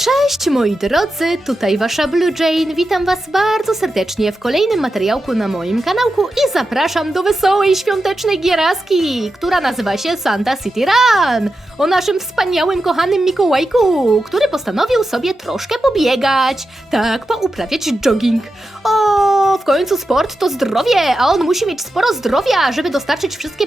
Cześć moi drodzy, tutaj wasza Blue Jane. Witam was bardzo serdecznie w kolejnym materiałku na moim kanałku i zapraszam do wesołej świątecznej gieraski, która nazywa się Santa City Run. O naszym wspaniałym, kochanym Mikołajku, który postanowił sobie troszkę pobiegać. Tak, pouprawiać jogging. O, w końcu sport to zdrowie, a on musi mieć sporo zdrowia, żeby dostarczyć wszystkie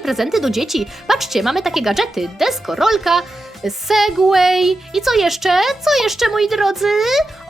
prezenty do dzieci. Patrzcie, mamy takie gadżety, deskorolka, Segway i co jeszcze? Co jeszcze, moi drodzy?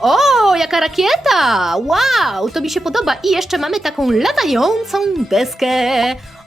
O, jaka rakieta! Wow, to mi się podoba. I jeszcze mamy taką latającą deskę.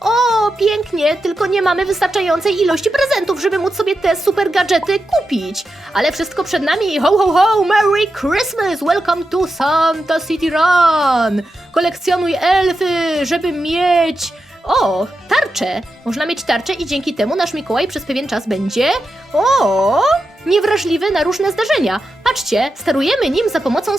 O, pięknie, tylko nie mamy wystarczającej ilości prezentów, żeby móc sobie te super gadżety kupić. Ale wszystko przed nami. Ho, ho, ho! Merry Christmas! Welcome to Santa City Run! Kolekcjonuj elfy, żeby mieć o, tarczę! Można mieć tarczę i dzięki temu nasz Mikołaj przez pewien czas będzie... O, niewrażliwy na różne zdarzenia. Patrzcie, sterujemy nim za pomocą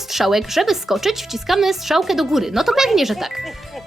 strzałek. Żeby skoczyć, wciskamy strzałkę do góry. No to pewnie, że tak.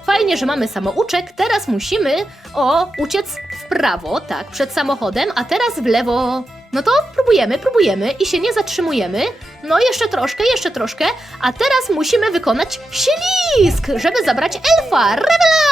Fajnie, że mamy samouczek. Teraz musimy, o, uciec w prawo, tak, przed samochodem, a teraz w lewo. No to próbujemy, próbujemy i się nie zatrzymujemy. No jeszcze troszkę, jeszcze troszkę, a teraz musimy wykonać ślisk, żeby zabrać elfa. Rewelacja,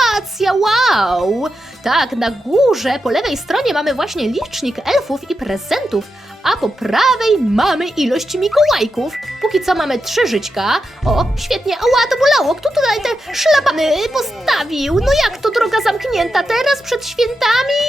wow! Tak, na górze po lewej stronie mamy właśnie licznik elfów i prezentów, a po prawej mamy ilość Mikołajków. Póki co mamy trzy żyćka. O, świetnie, ała, to bolało. Kto tutaj te szlapany postawił? No jak to droga zamknięta teraz przed świętami?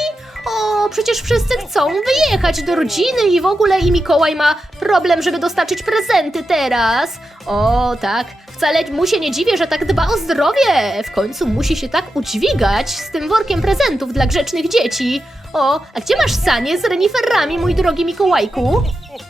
O, przecież wszyscy chcą wyjechać do rodziny i w ogóle i Mikołaj ma problem, żeby dostarczyć prezenty teraz. O, tak, wcale mu się nie dziwię, że tak dba o zdrowie. W końcu musi się tak udźwigać z tym workiem prezentów dla grzecznych dzieci. O, a gdzie masz sanie z reniferami, mój drogi Mikołajku?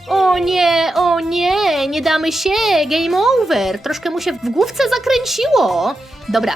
O nie, o nie, nie damy się, game over. Troszkę mu się w główce zakręciło. Dobra,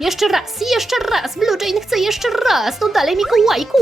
jeszcze raz, jeszcze raz, Blue Jane chce jeszcze raz, no dalej Mikołajku!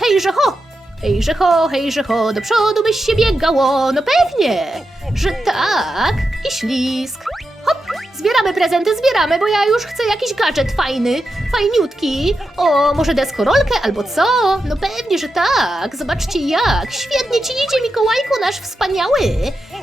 Hejże ho! Hejże ho, hejże ho, do przodu byś się biegało, no pewnie, że tak, i ślisk. Hop, zbieramy prezenty, zbieramy, bo ja już chcę jakiś gadżet fajny, fajniutki. O, może deskorolkę albo co? No pewnie, że tak, zobaczcie jak, świetnie ci idzie Mikołajku, nasz wspaniały.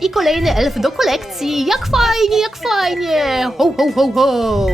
I kolejny elf do kolekcji, jak fajnie, jak fajnie, ho, ho, ho, ho.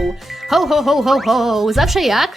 Ho, ho, ho, ho, ho, zawsze jak?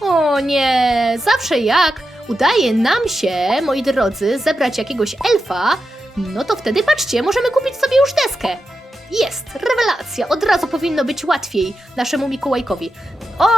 O nie, zawsze jak udaje nam się, moi drodzy, zebrać jakiegoś elfa, no to wtedy patrzcie, możemy kupić sobie już deskę. Jest, rewelacja, od razu powinno być łatwiej naszemu Mikołajkowi. O,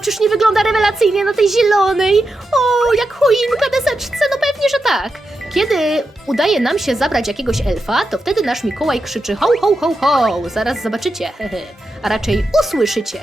czyż nie wygląda rewelacyjnie na tej zielonej? O, jak choinka deseczce, no pewnie, że tak. Kiedy udaje nam się zabrać jakiegoś elfa, to wtedy nasz Mikołaj krzyczy ho, ho, ho, ho, zaraz zobaczycie, a raczej usłyszycie.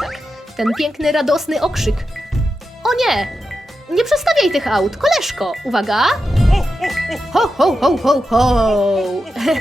Tak, ten piękny, radosny okrzyk. O nie! Nie przestawiaj tych aut, koleżko! Uwaga! Ho, ho, ho, ho, ho!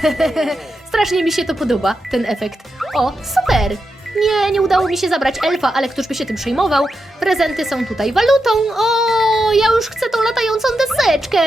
Strasznie mi się to podoba, ten efekt. O, super! Nie, nie udało mi się zabrać elfa, ale któż by się tym przejmował? Prezenty są tutaj walutą. O, ja już chcę tą latającą deseczkę!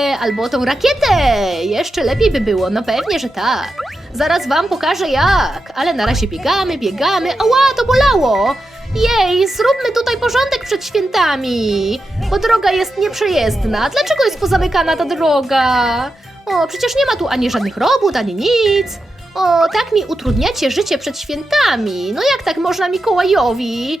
Albo tą rakietę! Jeszcze lepiej by było, no pewnie, że tak. Zaraz wam pokażę jak, ale na razie biegamy, biegamy. Ała, to bolało! Jej, zróbmy tutaj porządek przed świętami, bo droga jest nieprzejezdna. Dlaczego jest pozamykana ta droga? O, przecież nie ma tu ani żadnych robót, ani nic. O, tak mi utrudniacie życie przed świętami. No jak tak można Mikołajowi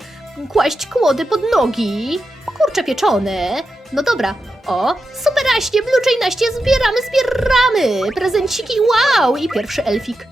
kłaść kłody pod nogi? Kurcze pieczone. No dobra. O, superaśnie, bluczejnaście, zbieramy, zbieramy. Prezenciki, wow! I pierwszy elfik.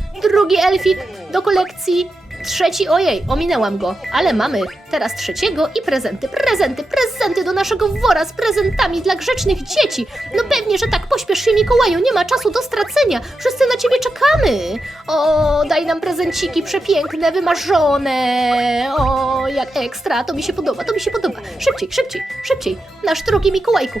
Drugi elfik do kolekcji. Trzeci, ojej, ominęłam go, ale mamy teraz trzeciego i prezenty, prezenty, prezenty do naszego wora z prezentami dla grzecznych dzieci. No pewnie, że tak, pośpiesz się Mikołaju, nie ma czasu do stracenia, wszyscy na ciebie czekamy. O, daj nam prezenciki przepiękne, wymarzone. O, jak ekstra, to mi się podoba, to mi się podoba. Szybciej, szybciej, szybciej, nasz drogi Mikołajku,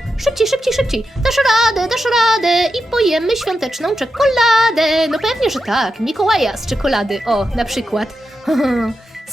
szybciej, szybciej, szybciej. Dasz radę, dasz radę i pojemy świąteczną czekoladę. No pewnie, że tak, Mikołaja z czekolady, o, na przykład.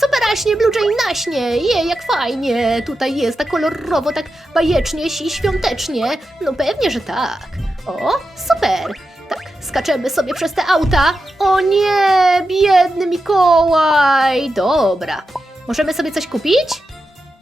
Superaśnie, Blue Jay naśnie! Je, jak fajnie! Tutaj jest tak kolorowo, tak bajecznie i świątecznie. No pewnie, że tak. O, super! Skaczemy sobie przez te auta. O nie, biedny Mikołaj! Dobra. Możemy sobie coś kupić?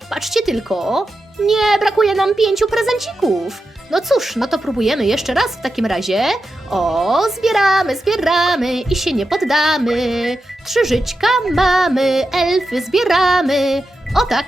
Patrzcie tylko. Nie, brakuje nam pięciu prezencików. No cóż, no to próbujemy jeszcze raz w takim razie. O, zbieramy, zbieramy i się nie poddamy. Trzy żyćka mamy, elfy zbieramy. O tak.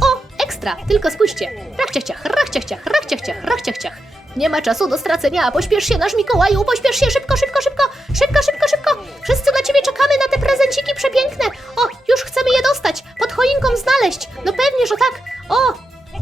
O, ekstra, tylko spójrzcie. Rachciachciach, rachciachciach, rachciachciach, rachciachciach. Nie ma czasu do stracenia, pośpiesz się nasz Mikołaju, pośpiesz się, szybko, szybko, szybko, szybko, szybko, szybko. Wszyscy na ciebie czekamy na te prezenciki przepiękne. O, już chcemy je dostać, pod choinką znaleźć. No pewnie, że tak. O,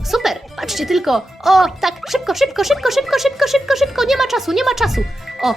super, patrzcie tylko. O, tak, szybko, szybko, szybko, szybko, szybko, szybko, szybko, nie ma czasu, nie ma czasu. O,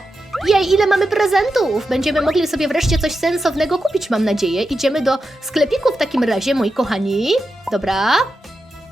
jej, ile mamy prezentów! Będziemy mogli sobie wreszcie coś sensownego kupić, mam nadzieję. Idziemy do sklepiku w takim razie, moi kochani. Dobra.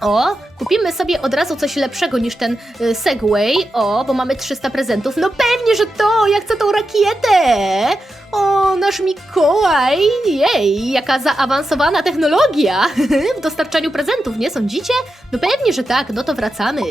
O, kupimy sobie od razu coś lepszego niż ten y, Segway. O, bo mamy 300 prezentów. No pewnie, że to! Ja chcę tą rakietę! O, nasz Mikołaj! Jej, jaka zaawansowana technologia w dostarczaniu prezentów, nie sądzicie? No pewnie, że tak, no to wracamy.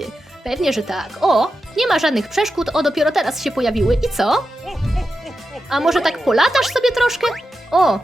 Pewnie, że tak. O, nie ma żadnych przeszkód, o, dopiero teraz się pojawiły. I co? A może tak polatasz sobie troszkę? O,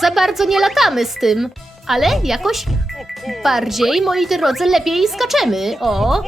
za bardzo nie latamy z tym, ale jakoś bardziej, moi drodzy, lepiej skaczemy. O,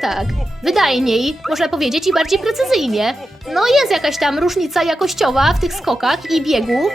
tak, wydajniej, można powiedzieć, i bardziej precyzyjnie. No, jest jakaś tam różnica jakościowa w tych skokach i biegu.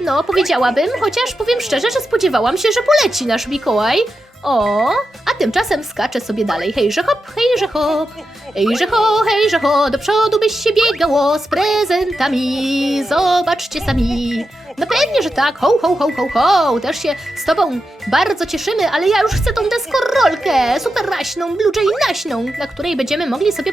No, powiedziałabym, chociaż powiem szczerze, że spodziewałam się, że poleci nasz Mikołaj. O, a tymczasem skacze sobie dalej. Hejże hop, hejże hop, hejże ho, hejże ho, do przodu byś się biegało z prezentami. Zobaczcie sami. No pewnie, że tak. Ho, ho, ho, ho, ho. Też się z tobą bardzo cieszymy, ale ja już chcę tą deskorolkę. Super raśną, blue jay naśną, na której będziemy mogli sobie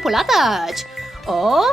polatać. O,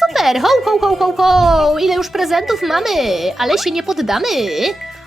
super. Ho, ho, ho, ho, ho. Ile już prezentów mamy, ale się nie poddamy.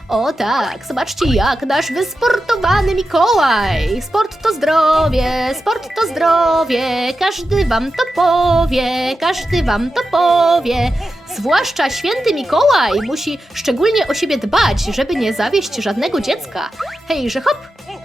O tak, zobaczcie jak nasz wysportowany Mikołaj. Sport to zdrowie, sport to zdrowie, każdy wam to powie, każdy wam to powie. Zwłaszcza święty Mikołaj musi szczególnie o siebie dbać, żeby nie zawieść żadnego dziecka. Hejże hop,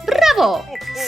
brawo,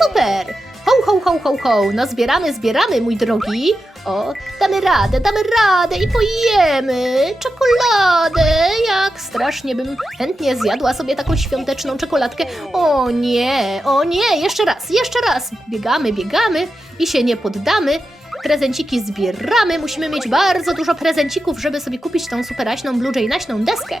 super. Ho, ho, ho, ho, ho, no zbieramy, zbieramy, mój drogi. O, damy radę, damy radę i pojemy czekoladę. Jak strasznie bym chętnie zjadła sobie taką świąteczną czekoladkę. O nie, o nie, jeszcze raz, jeszcze raz. Biegamy, biegamy i się nie poddamy. Prezenciki zbieramy, musimy mieć bardzo dużo prezencików, żeby sobie kupić tą superaśną Blue Jay naśną deskę.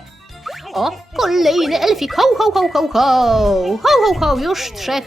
O, kolejny elfik, ho, ho, ho, ho, ho, ho, ho, ho, już trzech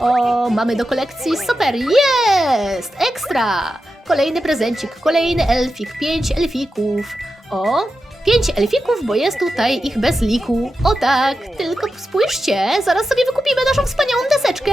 o, mamy do kolekcji, super, jest, ekstra! Kolejny prezencik, kolejny elfik, pięć elfików. O, pięć elfików, bo jest tutaj ich bez liku. O tak, tylko spójrzcie, zaraz sobie wykupimy naszą wspaniałą deseczkę.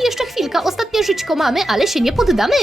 I jeszcze chwilka, ostatnie żyćko mamy, ale się nie poddamy.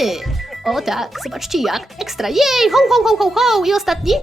O tak, zobaczcie jak, ekstra, jej, ho, ho, ho, ho, ho, i ostatni?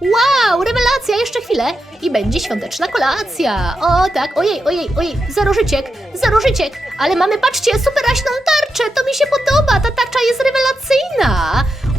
Wow, rewelacja, jeszcze chwilę i będzie świąteczna kolacja. O tak, ojej, ojej, ojej, zero życiek, zero życiek, ale mamy, patrzcie, superaśną tarczę, to mi się podoba, ta tarcza jest rewelacyjna.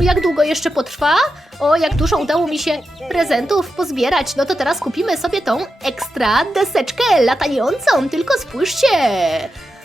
Jak długo jeszcze potrwa? O, jak dużo udało mi się prezentów pozbierać, no to teraz kupimy sobie tą ekstra deseczkę latającą, tylko spójrzcie.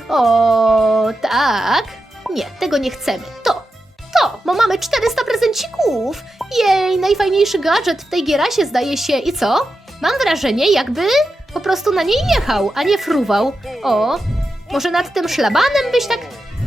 O, tak, nie, tego nie chcemy, to, to, bo mamy 400 prezencików. Jej, najfajniejszy gadżet w tej gierasie zdaje się. I co? Mam wrażenie, jakby po prostu na niej jechał, a nie fruwał. O, może nad tym szlabanem byś tak,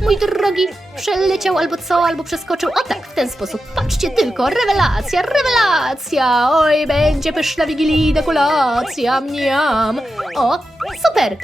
mój drogi, przeleciał albo co, albo przeskoczył. O tak, w ten sposób. Patrzcie tylko, rewelacja, rewelacja. Oj, będzie pyszna wigilijna kolacja, mniam. O, super.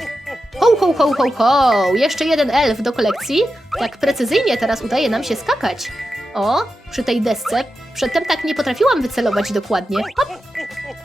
Ho, ho, ho, ho, ho! Jeszcze jeden elf do kolekcji. Tak precyzyjnie teraz udaje nam się skakać. O, przy tej desce. Przedtem tak nie potrafiłam wycelować dokładnie. Hop!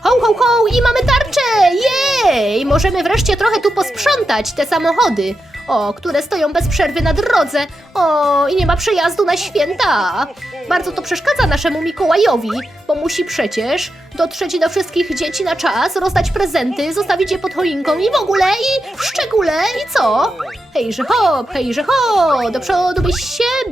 Ho, ho, ho! I mamy tarczę! Jej! Możemy wreszcie trochę tu posprzątać te samochody. O, które stoją bez przerwy na drodze. O, i nie ma przejazdu na święta. Bardzo to przeszkadza naszemu Mikołajowi, bo musi przecież dotrzeć do wszystkich dzieci na czas, rozdać prezenty, zostawić je pod choinką i w ogóle, i w szczególe, i co? Hejże hop, hejże ho, do przodu byś się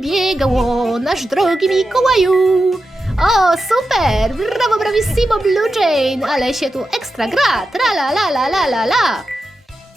biegało, nasz drogi Mikołaju. O, super! Brawo, bravissimo, Blue Jane! Ale się tu ekstra gra! Tra la la la la la la!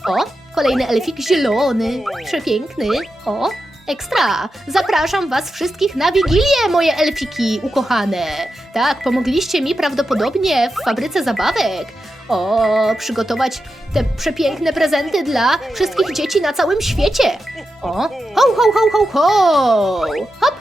O, kolejny elfik zielony, przepiękny. O, ekstra! Zapraszam was wszystkich na Wigilię, moje elfiki ukochane. Tak, pomogliście mi prawdopodobnie w fabryce zabawek. O, przygotować te przepiękne prezenty dla wszystkich dzieci na całym świecie. O, ho, ho, ho, ho, ho! Hop!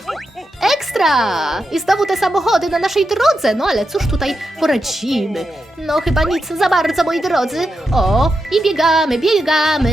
Ekstra! I znowu te samochody na naszej drodze. No ale cóż tutaj poradzimy? No chyba nic za bardzo, moi drodzy. O, i biegamy, biegamy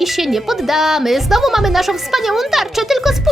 i się nie poddamy. Znowu mamy naszą wspaniałą tarczę, tylko zaraz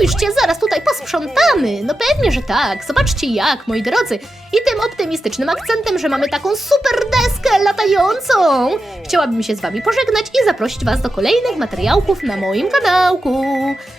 tutaj posprzątamy. No pewnie, że tak. Zobaczcie jak, moi drodzy. I tym optymistycznym akcentem, że mamy taką super deskę latającą. Chciałabym się z wami pożegnać i zaprosić was do kolejnych materiałków na moim kanałku.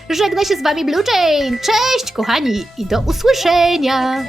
Żegna się z wami Blue Jane. Cześć, kochani, i do usłyszenia.